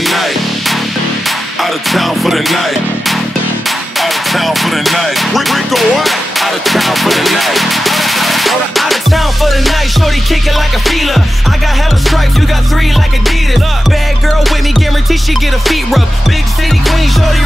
night. Out of town for the night. Out of town for the night. Rico what? Out of town for the night. Out of town for the night, shorty kicking like a feeler. I got hella stripes, you got three like Adidas. Bad girl with me, guarantee she get a feet rub. Big city queen, shorty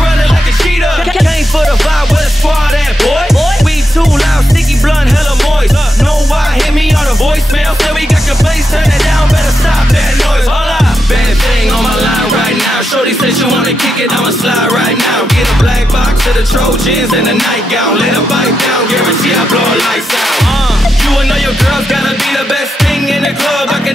of the Trojans and a nightgown. Let her bite down, guarantee I blow her lights out. Uh, you and all your girls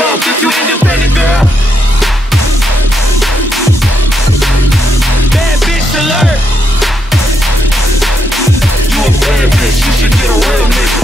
up if independent, girl. Bad bitch alert. You a bad bitch, you should get a real nigga.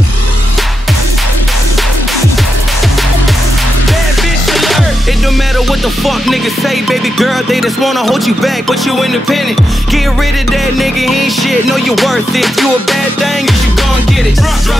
Bad bitch alert. It don't matter what the fuck niggas say, baby girl. They just wanna hold you back, but you independent. Get rid of that nigga, he ain't shit. Know you worth it. You a bad thing,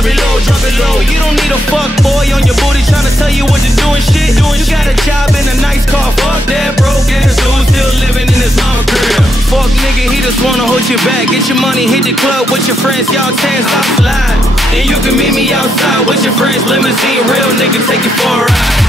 it low, drop it low. You don't need a fuck boy on your booty trying to tell you what to do and shit. You got a job in a nice car, fuck that broke ass dude still living in his mama crib. Fuck nigga, he just wanna hold you back. Get your money, hit the club with your friends, y'all ten, stop slide. And you can meet me outside with your friends, limousine, real nigga, take you for a ride.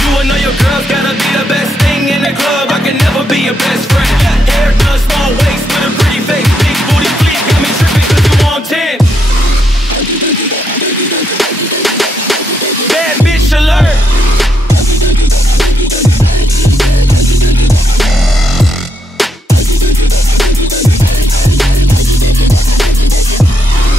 You and all your girls gotta be the best thing in the club. I can never be your best friend.